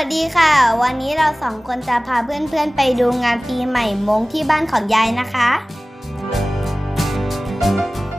วัสดีค่ะ วันนี้เราสองคนจะพาเพื่อนๆ ไปดูงานปีใหม่มงที่บ้านของยายนะคะ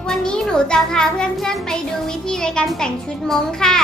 วันนี้หนูจะพาเพื่อนๆ ไปดูวิธีในการแต่งชุดมงค่ะ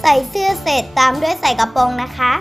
ใส่เสื้อเสร็จตามด้วยใส่กระโปรงนะคะ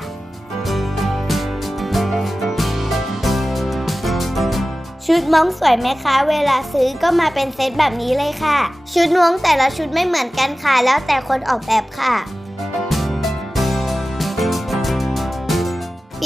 ชุดมงสวยไหมคะ เวลาซื้อก็มาเป็นเซตแบบนี้เลยค่ะ ชุดมงแต่ละชุดไม่เหมือนกันค่ะ แล้วแต่คนออกแบบค่ะ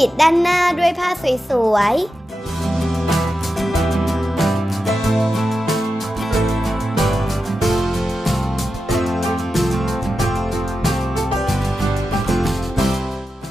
ปิดด้านหน้าด้วยผ้าสวยๆ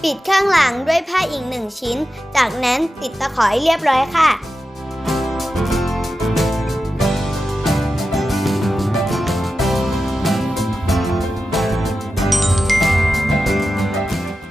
ปิดข้างหลังด้วยผ้าอีกหนึ่งชิ้น จากนั้นติดตะขอให้เรียบร้อยค่ะ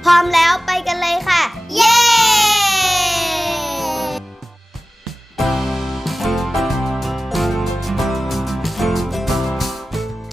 พร้อมแล้ว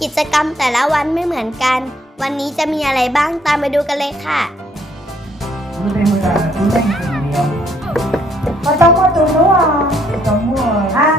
กิจกรรมแต่ละวันไม่เหมือนกัน วันนี้จะมีอะไรบ้างตามไปดูกันเลยค่ะรู้ได้เมื่รู้ได้สิ่เดียวเขาต้องมาดูด้วยต้องมั่ฮะ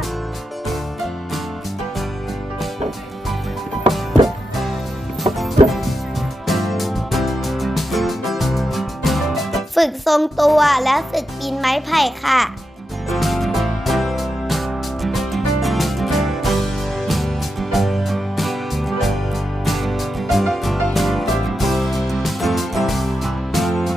ฝึกทรงตัวแล้วฝึกปีนไม้ไผ่ค่ะ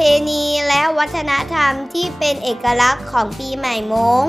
เพณีและวัฒนธรรมที่เป็นเอกลักษณ์ของปีใหม่มง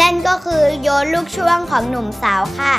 นั่นก็คือโยนลูกช่วงของหนุ่มสาวค่ะ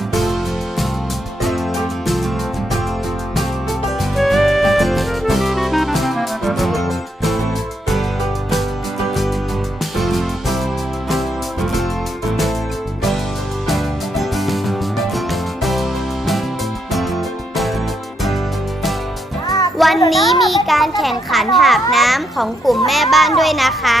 วันนี้มีการแข่งขันหาบน้ำของกลุ่มแม่บ้านด้วยนะคะ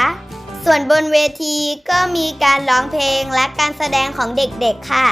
ส่วนบนเวทีก็มีการร้องเพลงและการแสดงของเด็กๆค่ะ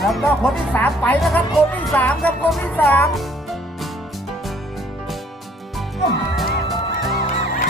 แล้วก็คนที่สามไปนะครับ คนที่สามครับ คนที่สาม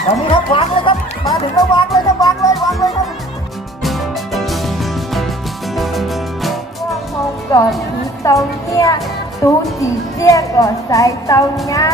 ตอนนี้ครับวางเลยครับ มาถึงก็วางเลยครับวางเลยวางเลยครับมองก่อนผีเตาเนี่ยตู้จีเจียก่อนสายเตาเนี้ย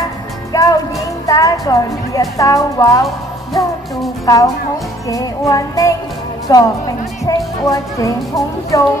เก้ายิงตาก่อนเรียเตาว้าวยอดดูเกาห้องเกวันเน่ก่อนเป็นเช่นว่าเจงห้องจง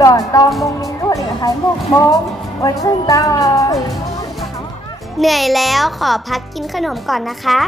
ก่อนตอมงนรู้เหลือหายมกมงไว้ขึ้นตาเหนื่อยแล้วขอพักกินขนมก่อนนะคะ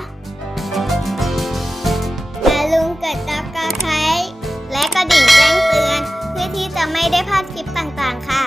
กดซับสไครต์และกระดิ่งแจ้งเตือน เพื่อที่จะไม่ได้พลาดคลิปต่างๆค่ะ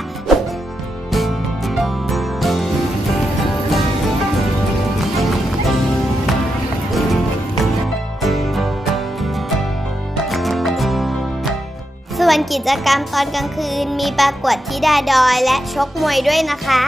ส่วนกิจกรรมตอนกลางคืนมีประกวดที่ดาดอยและชกมวยด้วยนะคะ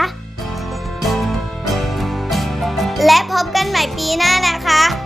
และพบกันใหม่ปีหน้านะคะ